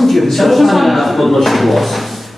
sądzie Proszę pana. podnosi głos.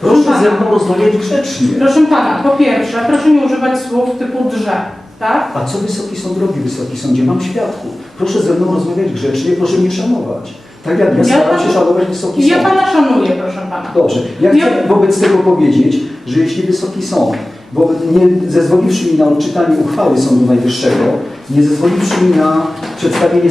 Proszę ze mną rozmawiać grzecznie. Proszę pana, po pierwsze, proszę nie używać słów typu drze, tak? A co Wysoki Sąd robi, Wysoki Sądzie? Mam świadków. Proszę ze mną rozmawiać grzecznie, proszę mnie szanować. Tak jak ja Ja staram się szanować Wysoki I ja Sąd. pana szanuję, proszę pana. Dobrze, ja Ja- chcę wobec tego powiedzieć, że jeśli Wysoki Sąd, wobec, nie zezwoliwszy mi na odczytanie uchwały Sądu Najwyższego, nie zezwoliwszy mi na przedstawienie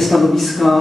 stanowiska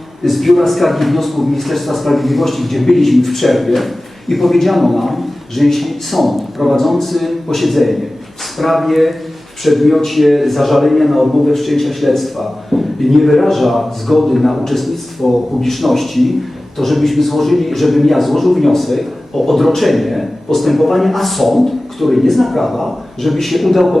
z Biura Skargi i Wniosków Ministerstwa Sprawiedliwości, gdzie byliśmy w przerwie i powiedziano nam, że jeśli sąd prowadzący posiedzenie w sprawie w przedmiocie zażalenia na odmowę wszczęcia śledztwa nie wyraża zgody na uczestnictwo publiczności, to żebyśmy złożyli, żebym ja złożył wniosek o odroczenie postępowania, a sąd, który nie zna prawa, żeby się udał po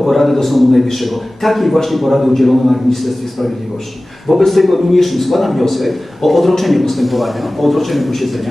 poradę do Sądu Najwyższego. Takiej właśnie porady udzielono na Ministerstwie Sprawiedliwości. Wobec tego niniejszym składam wniosek o odroczenie postępowania, o odroczenie posiedzenia.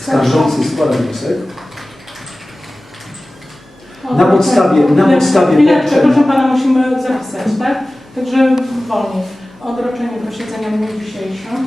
Skarżący składa wniosek. Na podstawie- na podstawie Chwileczkę, poprzednio. proszę pana, musimy zapisać, tak? Także wolniej. Odroczenie posiedzenia w dniu dzisiejszym.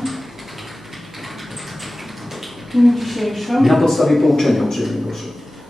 W dniu dzisiejszym. Na podstawie pouczenia uprzejmie proszę.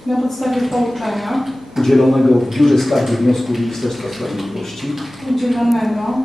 Na podstawie pouczenia Udzielonego w Biurze Skargi i Wniosków Ministerstwa Sprawiedliwości. udzielonego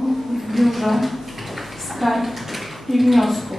w Biurze Skarg i Wniosków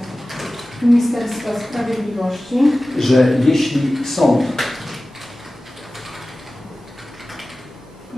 Ministerstwa Sprawiedliwości, że jeśli sąd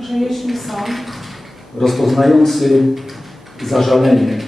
że jeśli sąd rozpoznający zażalenie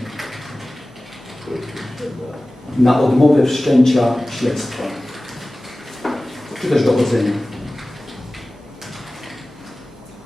na odmowę wszczęcia śledztwa, czy też dochodzenia,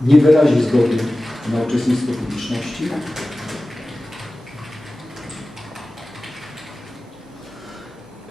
nie wyrazi zgody na uczestnictwo publiczności,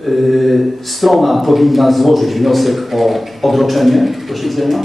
yy, strona powinna złożyć wniosek o odroczenie posiedzenia,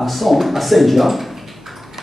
a sąd, a sędzia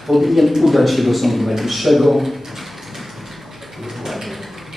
powinien udać się do Sądu Najwyższego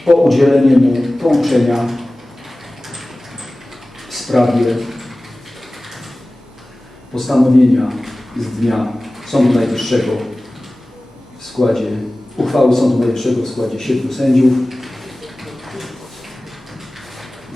po udzielenie mu pouczenia w sprawie postanowienia z dnia Sądu Najwyższego w składzie uchwały Sądu Najwyższego w składzie siedmiu sędziów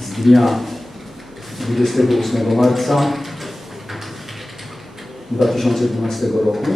z dnia 28 marca 2012 roku.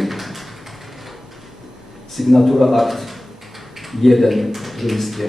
Sygnatura akt 1 rzymskie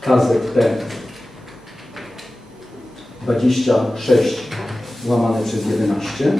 KZP 26 łamane przez 11.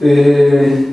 Yy,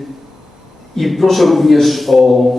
I proszę również o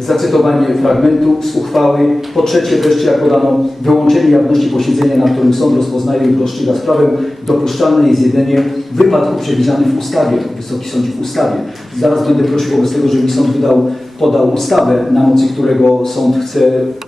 zacytowanie fragmentu z uchwały. Po trzecie wreszcie, jak podano, wyłączenie jawności posiedzenia, na którym sąd rozpoznaje i rozstrzyga sprawę, dopuszczalne jest jedynie wypadku przewidzianym w ustawie, Wysoki Sądzie w ustawie. Zaraz będę prosił wobec tego, żeby mi sąd wydał, podał ustawę, na mocy którego sąd chce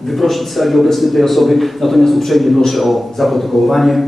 wyprosić z sali obecnej tej osoby, natomiast uprzejmie proszę o zaprotokołowanie,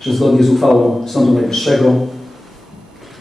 że zgodnie z uchwałą Sądu Najwyższego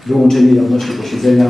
wyłączenie jawności posiedzenia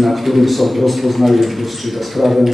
na którym sąd rozpoznaje i rozstrzyga sprawę.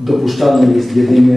Dopuszczalne jest jedynie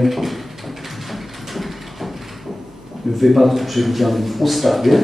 w wypadku w ustawie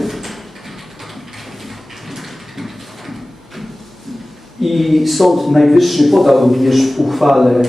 i Sąd Najwyższy podał również w uchwale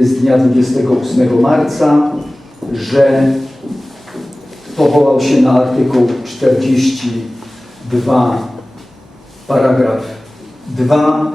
z dnia 28 marca, że powołał się na artykuł 42 paragraf 2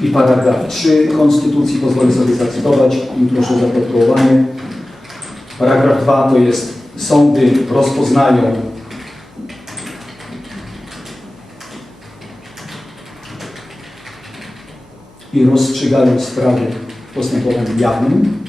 i paragraf 3 Konstytucji. Pozwolę sobie zacytować i proszę o zaprotokołowanie. Paragraf 2 to jest sądy rozpoznają i rozstrzygają sprawy w postępowaniu jawnym.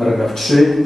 Paragraf 3.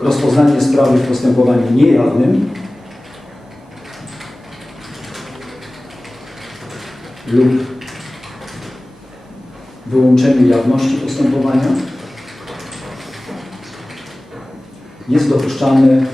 Rozpoznanie sprawy w postępowaniu niejawnym lub wyłączenie jawności postępowania jest dopuszczane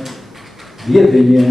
jedynie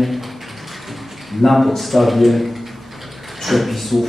na podstawie przepisów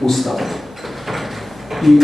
ustawy. I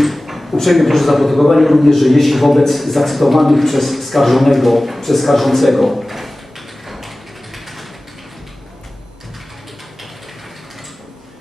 uprzejmie proszę zaprotokowanie również, że jeśli wobec zacytowanych przez skarżonego, przez skarżącego.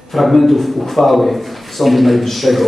Fragmentów uchwały Sądu Najwyższego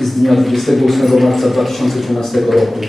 z dnia 28 marca 2012 roku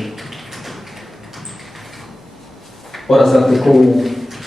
oraz artykułu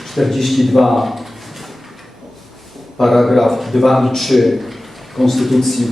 42 paragraf 2 i 3 Konstytucji.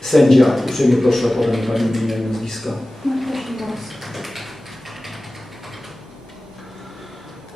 Sędzia, uprzejmie proszę o podanie Pani imienia i nazwiska.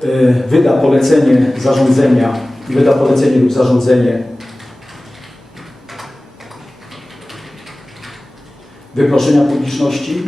Y, wyda polecenie zarządzenia, wyda polecenie lub zarządzenie. Wyproszenia publiczności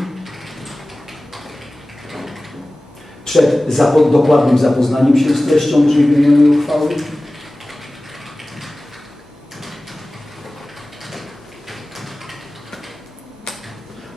przed zapo dokładnym zapoznaniem się z treścią wyżej wymienionej uchwały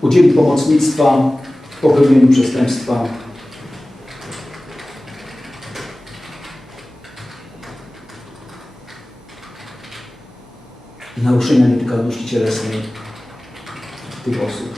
udzieli pomocnictwa w popełnieniu przestępstwa naruszenia nietykalności cielesnej tych osób.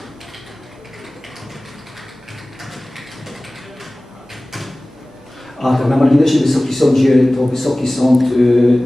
A tak na marginesie Wysoki Sądzie, to Wysoki Sąd, yy,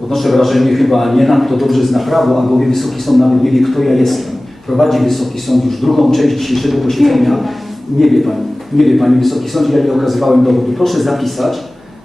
odnoszę wrażenie, chyba nie nadto dobrze zna prawo, albowiem Wysoki Sąd nawet nie wie, kto ja jestem. Prowadzi Wysoki Sąd już drugą część dzisiejszego posiedzenia. Nie wie Pani, nie wie Pani Wysoki Sąd, ja nie okazywałem dowodu. Proszę zapisać,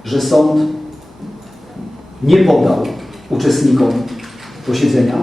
że sąd nie podał uczestnikom posiedzenia.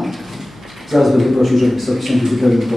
Zaraz będę prosił, żeby Wysoki Sąd uzupełnił to,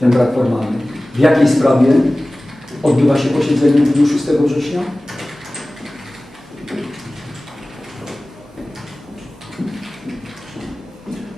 ten brak formalny. W jakiej sprawie odbywa się posiedzenie w dniu 6 września?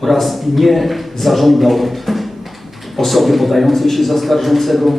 Oraz nie zażądał od osoby podającej się za skarżącego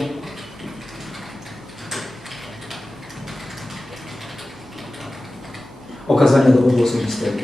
okazania dowodu osobistego.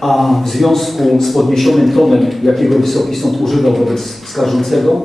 A w związku z podniesionym tonem, jakiego Wysoki Sąd używał wobec skarżącego,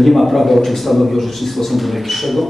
nie ma prawa, o czym stanowi orzecznictwo Sądu Najwyższego,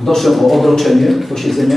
Wnoszę o odroczenie posiedzenia.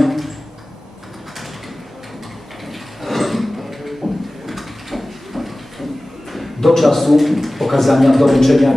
Do czasu okazania doręczenia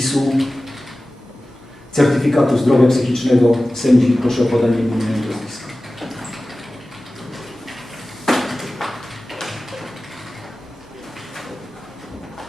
mi odpisu certyfikatu zdrowia psychicznego sędzi. Proszę o podanie mi imienia i nazwiska.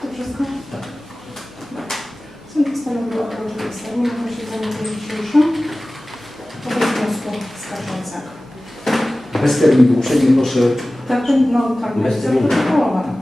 To wszystko? Tak. Sąd postanowił odroczyć termin posiedzenia w dniu dzisiejszym wobec wniosku skarżącego. Bez terminu uprzejmie proszę Tak, no tak, jest zaprotokołowane.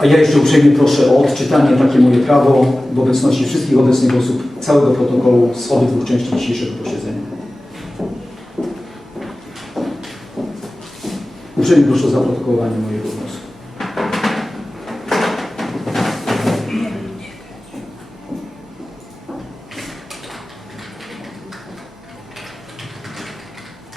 A ja jeszcze uprzejmie proszę o odczytanie takie moje prawo w obecności wszystkich obecnych osób całego protokołu z obydwu części dzisiejszego posiedzenia. Uprzejmie proszę o zaprotokołowanie mojego wniosku.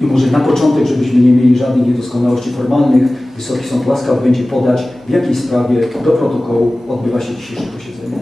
I może na początek, żebyśmy nie mieli żadnych niedoskonałości formalnych, Wysoki Sąd łaskaw będzie podać, w jakiej sprawie do protokołu odbywa się dzisiejsze posiedzenie.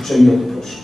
Uprzejmie o to proszę.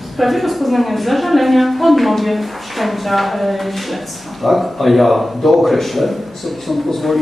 W sprawie rozpoznania zażalenia odmowie wszczęcia e, śledztwa. tak? A ja dookreślę, Wysoki Sąd pozwoli.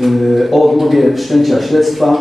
Yy, O odmowie wszczęcia śledztwa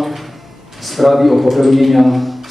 w sprawie o popełnienia,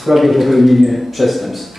sprawie o popełnienie przestępstw.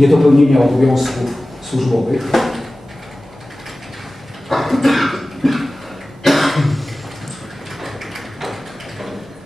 Niedopełnienia obowiązków służbowych.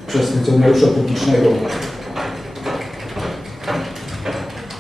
Przez funkcjonariusza publicznego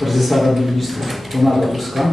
prezesa Rady Ministrów Donalda Tuska.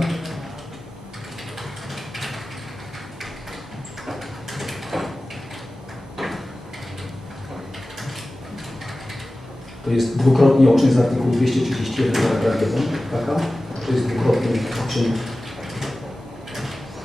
To jest dwukrotnie oczyn z artykułu 231 paragraf 1. Taka. To jest dwukrotnie oczyn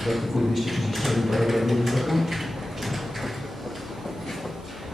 z artykułu 231 paragraf 1. Taka.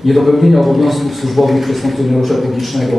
Niedopełnienie obowiązków służbowych przez funkcjonariusza publicznego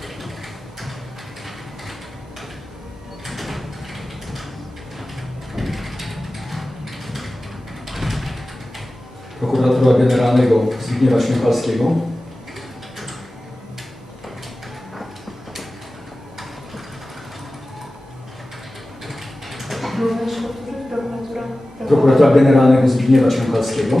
prokuratora generalnego Zbigniewa Ciąchalskiego.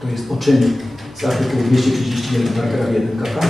To jest poczyn z artykułu 231 paragraf 1 KK.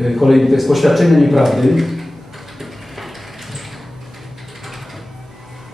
Y, Kolejny to jest poświadczenie nieprawdy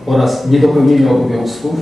oraz niedopełnienie obowiązków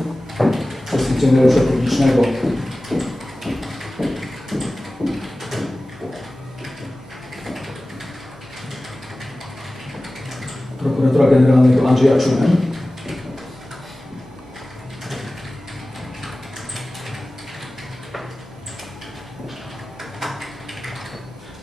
przez funkcjonariusza publicznego generalnego Andrzeja.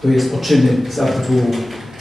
To jest poczyny z artykułu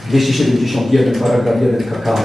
271 paragraf 1 KK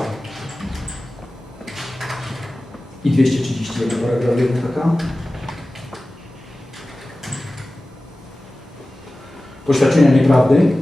i 231 paragraf 1 KK. Poświadczenia nieprawdy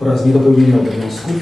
oraz niedopełnienie obowiązków.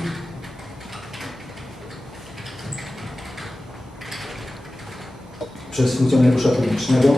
Przez funkcjonariusza publicznego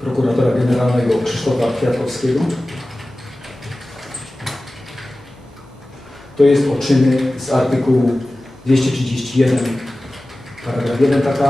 prokuratora generalnego Krzysztofa Kwiatkowskiego. To jest poczyny z artykułu 231 paragraf 1 KK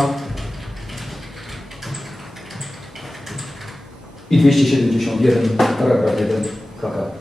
i 271 paragraf 1 KK.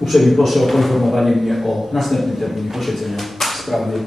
Uprzejmie proszę o poinformowanie mnie o następnym terminie posiedzenia sprawy,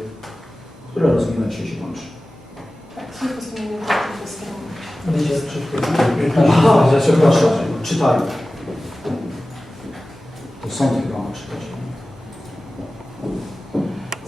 która rozumiem na dzisiaj się kończy. Tak, są postanowienia do Będzie czy Aha, ja przepraszam, czytaj. To sąd chyba ma czytać.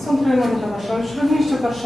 Sąd Rejonowy dla Warszawy,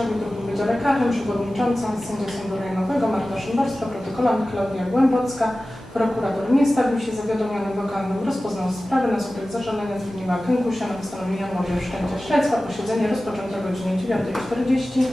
Warszawie, drugim Wydział Lekarzem, przewodnicząca, sędzia Sądu Rejonowego Marta Szymborska, protokolant Klaudia Głębocka, prokurator nie stawił się zawiadomionym wokalnym, rozpoznał sprawę na skutek zażalenia Zbigniewa Kękusia na postanowienie odmowy wszczęcia śledztwa. Posiedzenie rozpoczęto o godzinie 9.40.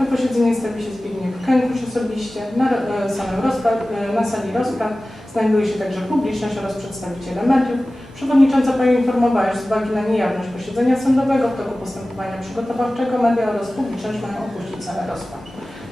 Na posiedzenie stawi się Zbigniew Kękuś osobiście. Na e, rozpraw, e, na sali rozpraw znajduje się także publiczność oraz przedstawiciele mediów. Przewodnicząca poinformowała, że z uwagi na niejawność posiedzenia sądowego w toku postępowania przygotowawczego media oraz publiczność mają opuścić salę rozpraw.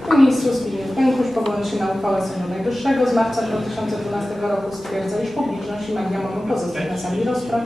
Tym miejscu Zbigniew Kękuś powołując się na uchwałę Sądu Najwyższego z marca 2012 roku stwierdza, iż publiczność i media mogą pozostać na sali rozpraw.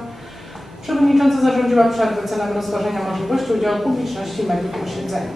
Przewodnicząca zarządziła przerwę celem rozważenia możliwości udziału publiczności mediów w posiedzeniu.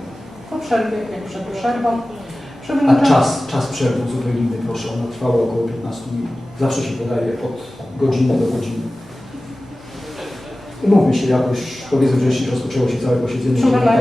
Po przerwie, jak przed przerwą, A czas, czas przerwy uzupełnimy, proszę, ona trwała około 15 minut. Zawsze się podaje od godziny do godziny. Umówmy się jakoś, powiedzmy, że jeśli rozpoczęło się całe posiedzenie, Proszę pana,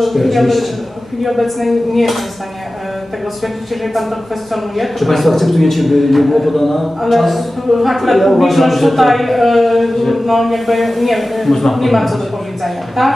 w chwili, 40. obe- w chwili obecnej nie jestem w stanie e, tego stwierdzić, jeżeli pan to kwestionuje. Czy Państwo akceptujecie, by nie było podana Ale czas? akurat Ja publiczność tutaj e, no jakby nie, e, nie ma co do powiedzenia, tak?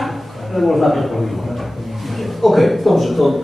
Ale można to powiedzieć. Okej, dobrze, to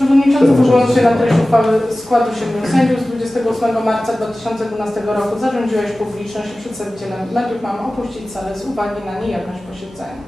Przewodniczący powołując się na treść uchwały składu siedmiu sędziów z 28 marca 2012 roku zarządziłeś publiczność i przedstawicielem mediów mamy opuścić salę z uwagi na niejawność posiedzenia.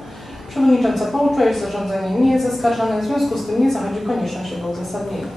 Przewodnicząca pouczyłeś, zarządzenie nie jest zaskarżane, w związku z tym nie zachodzi konieczność jego uzasadnienia.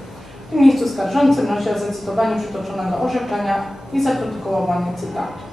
W tym miejscu skarżący wnosi o zacytowanie przytoczonego orzeczenia i zaprotokołowanie cytatu.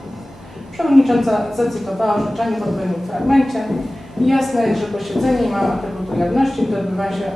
Przewodnicząca zacytowała orzeczenie w odpowiednim fragmencie. Jasne jest, że posiedzenie nie ma atrybutu jawności, gdy odbywa się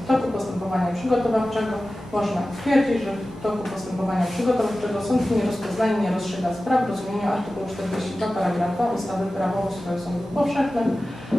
w toku postępowania przygotowawczego. Można twierdzić, że w toku postępowania przygotowawczego sąd nie rozpoznaje, nie rozstrzyga spraw w rozumieniu artykułu 42 paragraf 2 ustawy Prawo o ustroju sądów powszechnych,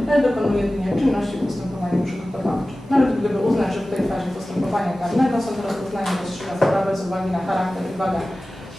ale dokonuje jedynie czynności w postępowaniu przygotowawczym. Nawet gdyby uznać, że w tej fazie postępowania karnego sąd rozpoznaje, rozstrzyga sprawę z uwagi na charakter i wagę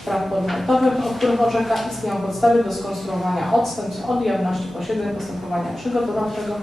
praw podmiotowych, o których orzeka, istnieją podstawy do skonstruowania odstępstw od jawności posiedzeń postępowania przygotowawczego.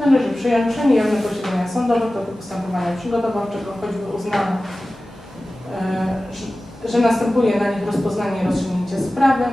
Należy przyjąć, że niejawne posiedzenia sądowe w toku postępowania przygotowawczego, choćby uznano, e, że, następuje na nich rozpoznanie i rozstrzygnięcie sprawy, e,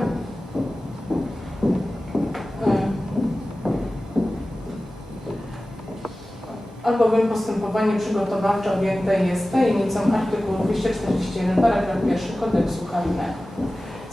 albowiem postępowanie przygotowawcze objęte jest tajemnicą artykułu 241 paragraf 1 kodeksu karnego.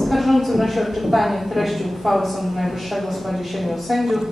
Skarżący wnosi o czytanie treści uchwały Sądu Najwyższego w składzie siedmiu sędziów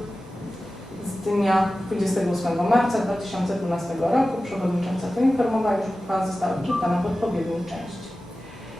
z dnia 28 marca 2012 roku. Przewodnicząca poinformowała, że uchwała została czytana w odpowiedniej części.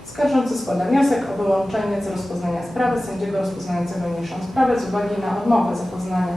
Skarżący składa wniosek o wyłączenie z rozpoznania sprawy sędziego rozpoznającego mniejszą sprawę z uwagi na odmowę zapoznania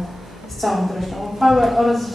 z całą treścią uchwały oraz z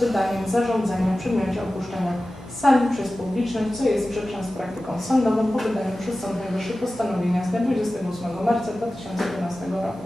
wydaniem zarządzenia w przedmiocie opuszczenia sali przez publiczność, co jest sprzeczne z praktyką sądową po wydaniu przez Sąd Najwyższy postanowienia z dnia 28 marca 2012 roku.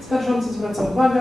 Skarżący zwraca uwagę,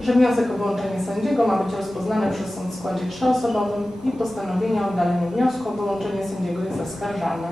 że wniosek o wyłączenie sędziego ma być rozpoznany przez sąd w składzie trzyosobowym i postanowienie o oddaleniu wniosku o wyłączenie sędziego jest zaskarżane.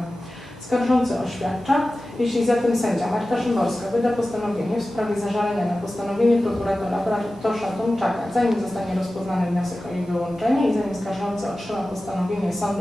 Skarżący oświadcza, jeśli zatem sędzia Marta Szymborska wyda postanowienie w sprawie zażalenia na postanowienie prokuratora Bartosza Tomczaka, zanim zostanie rozpoznany wniosek o jej wyłączenie i zanim skarżący otrzyma postanowienie sądu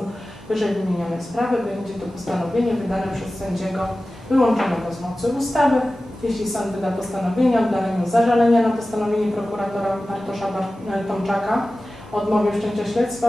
wyżej wymienionej sprawy, będzie to postanowienie wydane przez sędziego wyłączonego z mocy ustawy. Jeśli sąd wyda postanowienie o oddaleniu zażalenia na postanowienie prokuratora Bartosza Bar- Tomczaka odmowie wszczęcia śledztwa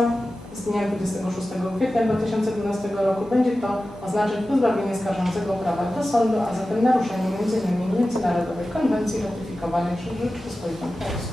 z dnia 26 kwietnia 2012 roku będzie to oznaczać pozbawienie skarżącego prawa do sądu, a zatem naruszenie m.in. międzynarodowych konwencji ratyfikowanych przez Rzeczpospolitą Polską.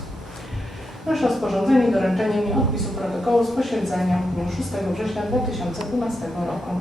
Proszę o sporządzenie i doręczenie mi odpisu protokołu z posiedzenia w dniu 6 września 2012 roku.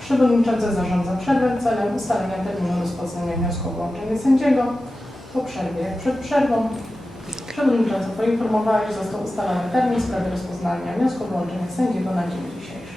Przewodnicząca zarządza przerwę celem ustalenia terminu rozpoznania wniosku o wyłączenie sędziego po przerwie. Przed przerwą Przewodnicząca poinformowała, że został ustalony termin w sprawie rozpoznania wniosku o wyłączenie sędziego na dzień dzisiejszy.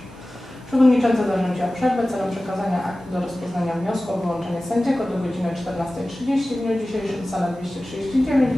Przewodnicząca zarządziła przerwę celem przekazania aktu do rozpoznania wniosku o wyłączenie sędziego do godziny 14.30 w dniu dzisiejszym, sala 239,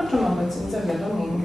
o czym obecnie zawiadomieni.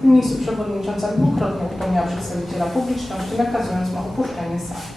W miejscu przewodnicząca dwukrotnie upomniała przedstawiciela publiczności, nakazując mu opuszczenie sali.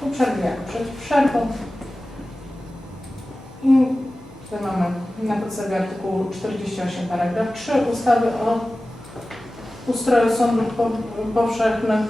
Po przerwie, jak przed przerwą, Tutaj mamy na podstawie artykułu 48 paragraf 3 ustawy o ustroju sądów po- powszechnych.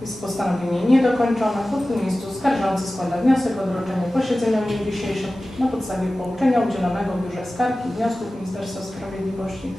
Jest postanowienie niedokończone. W tym miejscu skarżący składa wniosek o odroczenie posiedzenia w dniu dzisiejszym na podstawie pouczenia udzielonego w Biurze Skarg i Wniosków Ministerstwa Sprawiedliwości,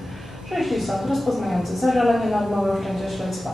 że jeśli sąd rozpoznający zażalenie na odmowę wszczęcia śledztwa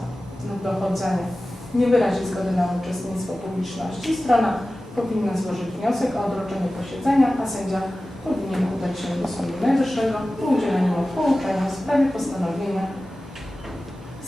lub dochodzenia nie wyrazi zgody na uczestnictwo publiczności, strona powinna złożyć wniosek o odroczenie posiedzenia, a sędzia powinien udać się do Sądu Najwyższego po udzieleniu pouczenia w sprawie postanowienia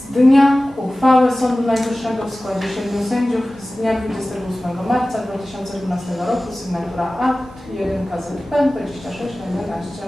z dnia uchwały Sądu Najwyższego w składzie siedmiu sędziów z dnia 28 marca 2012 roku, sygnatura akt 1 KZP 26 na 11.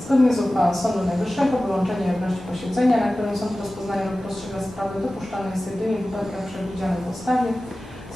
Zgodnie z uchwałą Sądu Najwyższego wyłączenie jawności posiedzenia, na którym sąd rozpoznaje lub rozstrzyga sprawy dopuszczane jest jedynie w wypadkach przewidzianych w ustawie.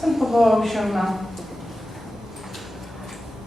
Sąd powołał się na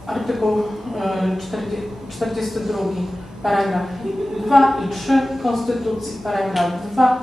artykuł e, 40 42 paragraf 2 i 3 Konstytucji, paragraf 2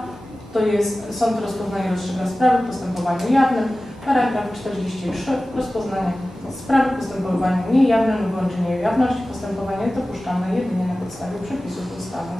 to jest sąd rozpoznaje rozstrzyga sprawy w postępowaniu jawnym, paragraf 43 rozpoznanie sprawy w postępowaniu niejawnym lub wyłączenie jawności postępowania jest dopuszczalne jedynie na podstawie przepisów ustawy.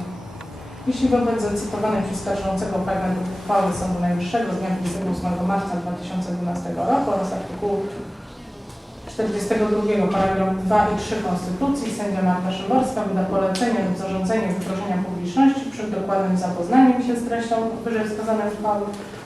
Jeśli wobec zacytowanej przez skarżącego fragmentu uchwały Sądu Najwyższego z dnia 28 marca 2012 roku oraz artykułu 42 paragraf 2 i 3 Konstytucji sędzia Marta Szyborska wyda polecenie lub zarządzenie zaproszenia publiczności przed dokładnym zapoznaniem się z treścią wyżej wskazanej uchwały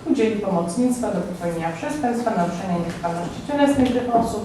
udzieli pomocnictwa do popełnienia przestępstwa, naruszenia nietykalności cielesnej tych osób.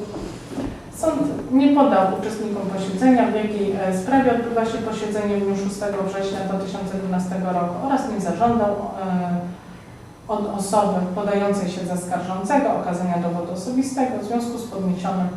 Sąd nie podał uczestnikom posiedzenia, w jakiej e, sprawie odbywa się posiedzenie w dniu 6 września 2012 roku oraz nie zażądał e, od osoby podającej się za skarżącego okazania dowodu osobistego w związku z podniesionym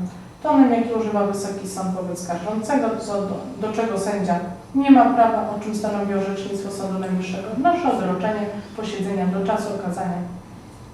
tonem, jaki używa Wysoki Sąd wobec skarżącego, do, do czego sędzia nie ma prawa, o czym stanowi orzecznictwo Sądu Najwyższego. Wnoszę o wyroczenie posiedzenia do czasu okazania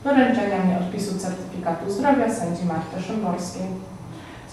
doręczenia mi odpisu certyfikatu zdrowia sędzi Marty Szymborskiej.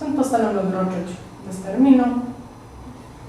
Sąd postanowił odroczyć bez terminu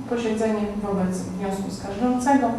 posiedzenie wobec wniosku skarżącego.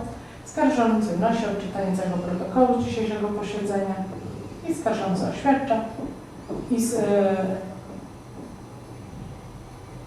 Skarżący wnosi o odczytanie całego protokołu z dzisiejszego posiedzenia i skarżący oświadcza, iż, e,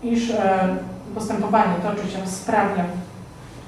iż e, postępowanie toczy się w sprawie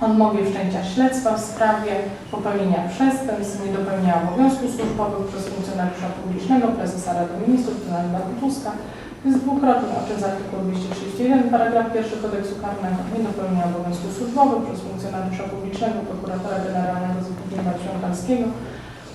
odmowie wszczęcia śledztwa w sprawie popełnienia przestępstw, niedopełnienia obowiązków służbowych przez funkcjonariusza publicznego, prezesa Rady Ministrów, Donalda Tuska, to jest dwukrotnie o czym z artykułu 231 paragraf 1 kodeksu karnego niedopełnienia obowiązków służbowych przez funkcjonariusza publicznego, prokuratora generalnego Zbigniewa Świąkalskiego.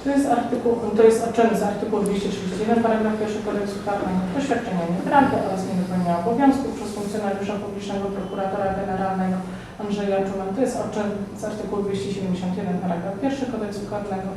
To jest artykuł, to jest o czym z artykułu 231 paragraf 1 kodeksu karnego poświadczenia nieprawdy oraz niedopełnienia obowiązków przez funkcjonariusza publicznego, prokuratora generalnego Andrzeja Czuma. To jest o czym z artykułu 271 paragraf 1 kodeksu karnego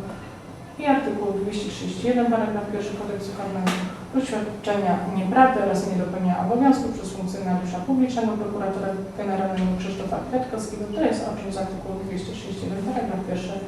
i artykuł 231 paragraf 1 kodeksu karnego poświadczenia nieprawdy oraz niedopełnienia obowiązków przez funkcjonariusza publicznego prokuratora generalnego Krzysztofa Kwiatkowskiego. To jest o czym z artykułu 231 paragraf 1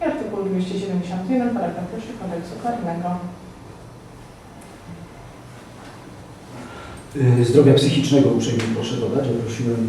i artykuł 271 paragraf 1 kodeksu karnego. Y, Zdrowia psychicznego uprzejmie proszę dodać. Prosiłem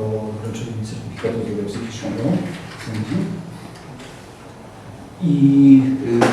o wręczenie certyfikatu zdrowia psychicznego. I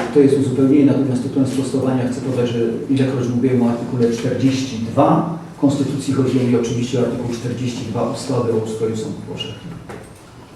y, to jest uzupełnienie, natomiast tytułem sprostowania chcę podać, że ilekroć mówiłem o artykule 42 Konstytucji, chodziło mi oczywiście o artykuł 42 ustawy o ustroju sądów powszechnych.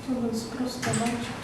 Chciałbym sprostować.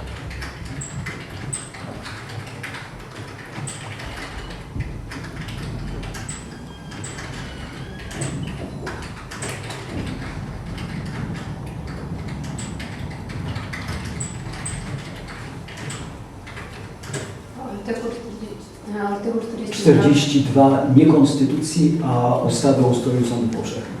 Artykuł 40, artykuł 42. 42 nie Konstytucji, a ustawy o ustroju sądów powszechnych.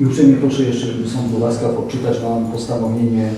I uprzejmie proszę jeszcze, żeby sąd był łaskaw odczytać Wam postanowienie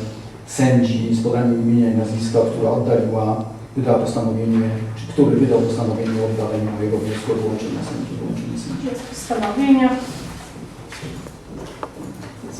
sędzi z podaniem imienia i nazwiska, która oddaliła, wydała postanowienie, czy który wydał postanowienie o oddaleniu mojego wniosku o wyłączenie sędzi, wyłączenie sędzi. Jest postanowienie.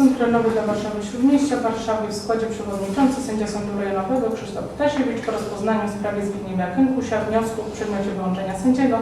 Sąd Rejonowy dla Warszawy Śródmieścia w Warszawie w składzie przewodniczący sędzia Sądu Rejonowego Krzysztof Ptasiewicz po rozpoznaniu w sprawie Zbigniewa Kękusia wniosku w przedmiocie wyłączenia sędziego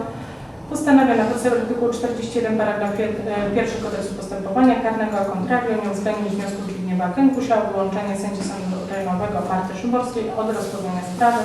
postanawia na podstawie artykułu 41 paragraf 1 kodeksu postępowania karnego a contrario nie uwzględnić wniosku Zbigniewa Kękusia o wyłączenie sędzi Sądu Rejonowego Marty Szymborskiej od rozpoznania sprawy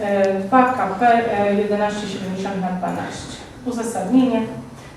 e, 2 KP e, 1170 na 12. Uzasadnienie.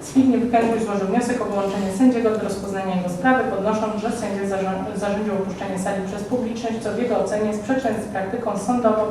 Zbigniew Kękuś złożył wniosek o wyłączenie sędziego do rozpoznania jego sprawy, podnosząc, że sędzia zarząd- zarządził opuszczenie sali przez publiczność, co w jego ocenie jest sprzeczne z praktyką sądową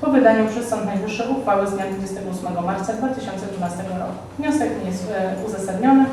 po wydaniu przez Sąd Najwyższy uchwały z dnia 28 marca 2012 roku. Wniosek nie jest e, uzasadniony.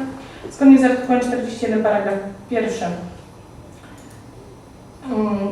Zgodnie z artykułem 41 paragraf 1 mm,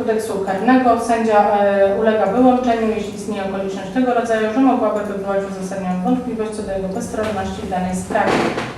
kodeksu karnego sędzia e, ulega wyłączeniu, jeśli istnieje okoliczność tego rodzaju, że mogłaby wywołać uzasadnioną wątpliwość co do jego bezstronności w danej sprawie.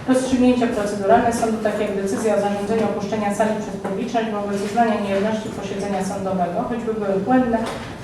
Rozstrzygnięcia proceduralne sądu, takie jak decyzja o zarządzeniu opuszczenia sali przez publiczność wobec uznania niejawności posiedzenia sądowego, choćby były błędne,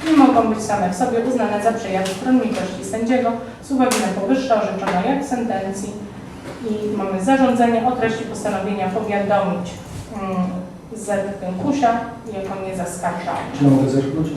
nie mogą być same w sobie uznane za przejaw stronniczości sędziego. Z uwagi na powyższe orzeczono jak w sentencji i mamy zarządzenie o treści postanowienia powiadomić mm, z Kękusia jako niezaskarżalny. Czy ja mogę zerknąć?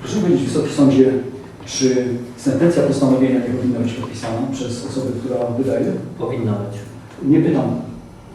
Proszę powiedzieć, Wysoki Sądzie, czy sentencja postanowienia nie powinna być podpisana przez osobę, która wydaje? Powinna być. Nie pytam.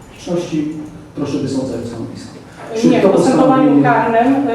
W liczności proszę wysądzać stanowisko. Nie, w postępowaniu karnym y,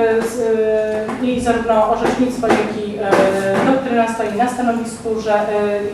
y, i zarówno orzecznictwo, jak i y, doktryna stoi na stanowisku, że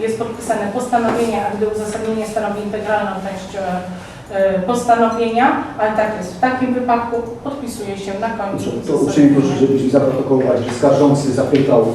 jest podpisane postanowienie, a gdy uzasadnienie stanowi integralną część y, y, postanowienia, ale tak jest. W takim wypadku podpisuje się na końcu. To uprzejmie proszę, żebyśmy zaprotokołować, że skarżący zapytał,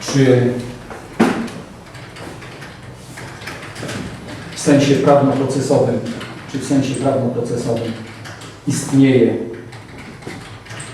czy w sensie prawnoprocesowym, czy w sensie prawnoprocesowym istnieje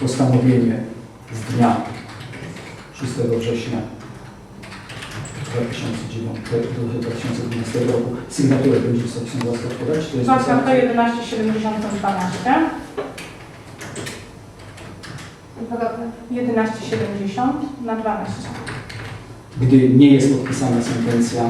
postanowienie z dnia 6 września 2009, do 2012 roku. Sygnaturę będzie Sąd łaskaw podać. To jest Łaskaw to wystarczy? 1170 12. PKP. 1170 na 12. gdy nie jest podpisana sentencja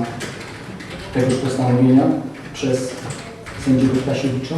tegoż postanowienia przez sędziego Ptasiewicza.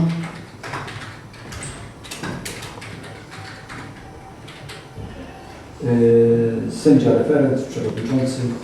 Sędzia referent, przewodniczący Sędzia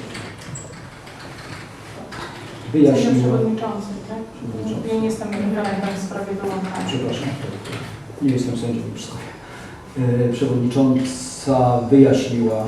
wyjaśnił, przewodniczący, tak? Przewodniczący. Ja nie jestem referentem w sprawie przepraszam, nie jestem sędzią Pszkowy. Yy, Przewodnicząca wyjaśniła,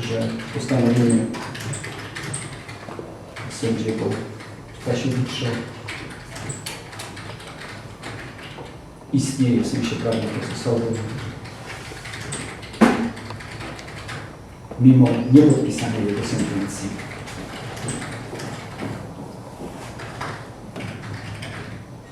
że postanowienie sędziego Stasiewicza istnieje w sensie prawno-procesowym mimo niepodpisania jego sentencji.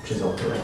Przez autora.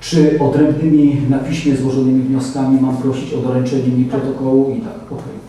Czy odrębnymi na piśmie złożonymi wnioskami mam prosić o doręczenie mi protokołu i tak, okej. Tak.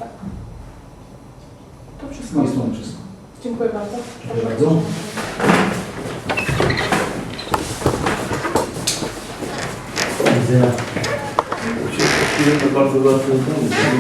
go through things.